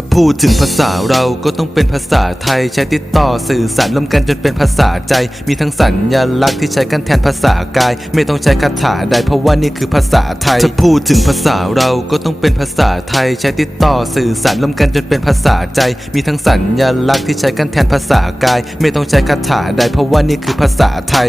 ถ้าพูดถึงภาษาเราก็ต้องเป็นภาษาไทยใช้ติดต่อสื่อสารร่วมกันจนเป็นภาษาใจ มีทั้งสัญญลักษณ์ที่ใช้กันแทนภาษากาย ไม่ต้องใช้คาถาใดเพราะว่านี่คือภาษาไทย ถ้าพูดถึงภาษาเราก็ต้องเป็นภาษาไทยใช้ติดต่อสื่อสารร่วมกันจนเป็นภาษาใจ มีทั้งสัญญลักษณ์ที่ใช้กันแทนภาษากาย ไม่ต้องใช้คาถาใดเพราะว่านี่คือภาษาไทย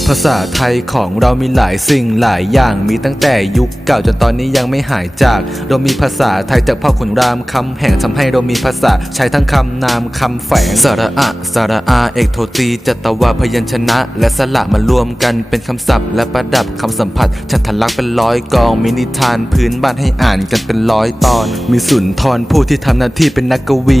ภาษาไทยของเรามีหลายสิ่งหลายอย่างมีตั้งแต่ยุคเก่าจนตอนนี้ยังไม่หายจาก เรามีภาษาไทยจากพ่อขุนรามคำแห่งทำให้เรามีภาษาใช้ทั้งคำนามคำแฝงสระอะสระอาเอกโทตีจัตวาพยัญชนะ และสระมารวมกันเป็นคำศัพท์และประดับคำสัมผัสฉันทลักเป็นร้อยกองมีนิทานพื้นบ้านให้อ่านกันเป็นร้อยตอน มีสุนทรผู้ที่ทำหน้าที่เป็นนักกวี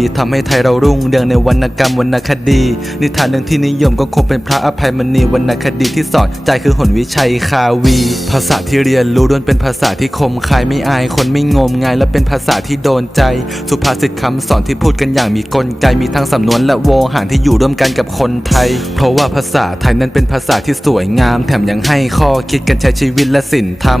ทำให้ไทยเรารุ่งเรืองในวรรณกรรมวรรณคดี นิทานเรื่งที่นิยมก็คงเป็นพระอภัยมณีวรรณคดีที่สอนใจคือหนวิชัยคาวี ภาษาที่เรียนรู้ล้วนเป็นภาษาที่คมคายไม่อายคนไม่งมงายและเป็นภาษาที่โดนใจ สุภาษิตคำสอนที่พูดกันอย่างมีกลไกมีทั้งสำนวนและโวหารที่อยู่ร่วมกันกับคนไทย เพราะว่าภาษาไทยนั้นเป็นภาษาที่สวยงาม แถมยังให้ข้อคิดกันใช้ชีวิตและศิลธรรม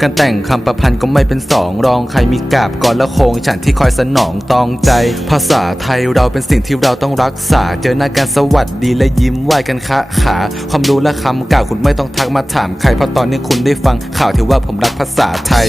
การแต่งคำประพันธ์ก็ไม่เป็นสองรองใครมีกาบก่อนและโคงฉันที่คอยสนองตองใจ ภาษาไทยเราเป็นสิ่งที่เราต้องรักษา เจอหน้ากันสวัสดีและยิ้มไหวกันคะขา ความรู้และคำกล่าวคุณไม่ต้องทักมาถามใคร เพราะตอนนี้คุณได้ฟังข่าวที่ว่าผมรักภาษาไทย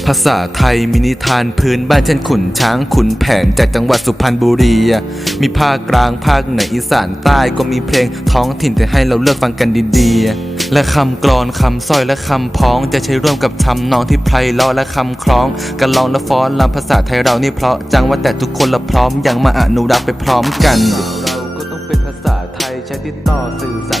ภาษาไทยมีนิทานพื้นบ้านเช่นขุนช้างขุนแผนจากจังหวัดสุพรรณบุรีอะมีภาคกลางภาคเหนืออีสานใต้ก็มีเพลงท้องถิ่นแต่ให้เราเลือกฟังกันดีๆ และคำกลอนคำสร้อยและคำพ้อง จะใช้ร่วมกับทำนองที่ไพเราะและคำคล้องกันลองและฟ้อนลำภาษาไทยเรานี่เพราะจังว่าแต่ทุกคนละพร้อมยังมาอนุรักษ์ไปพร้อมกันเราก็ต้องเป็นภาษาไทยใช้ติดต่อสื่อสาร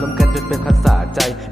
ร่วมกันจนเป็นภาษาใจ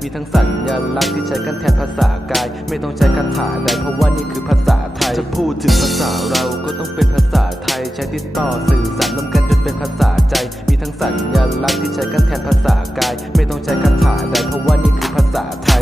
มีทั้งสัญญลักษณ์ที่ใช้กันแทนภาษากาย ไม่ต้องใช้คาถาใดเพราะว่านี่คือภาษาไทย จะพูดถึงภาษาเราก็ต้องเป็นภาษาไทย ใช้ติดต่อสื่อสารร่วมกันจนเป็นภาษาใจ มีทั้งสัญญลักษณ์ที่ใช้กันแทนภาษากาย ไม่ต้องใช้คาถาใดเพราะว่า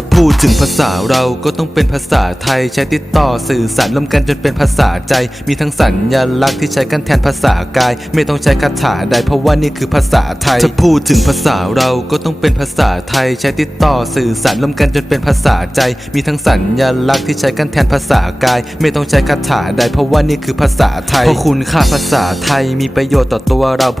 ถ้าพูดถึงภาษาเราก็ต้องเป็นภาษาไทยใช้ติดต่อสื่อสารร่วมกันจนเป็นภาษาใจ มีทั้งสัญญลักษณ์ที่ใช้กันแทนภาษากาย ไม่ต้องใช้คาถาใดเพราะว่านี่คือภาษาไทยถ้าพูดถึงภาษาเราก็ต้องเป็นภาษาไทยใช้ติดต่อสื่อสารร่วมกันจนเป็นภาษาใจ มีทั้งสัญญลักษณ์ที่ใช้กันแทนภาษากาย ไม่ต้องใช้คาถาใดเพราะว่านี่คือภาษาไทยเพราะคุณค่าภาษาไทยมีประโยชน์ต่อตัวเรา เ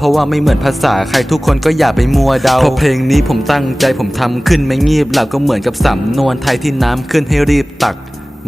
พราะว่าไม่เหมือนภาษาใครทุกคนก็อย่าไปมัวเดาเพราะเพลงนี้ผมตั้งใจผมทำขึ้นไม่งีบเราก็เหมือนกับสำนวนไทยที่น้ำขึ้นให้รีบตัก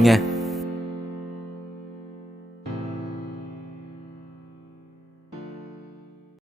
ไง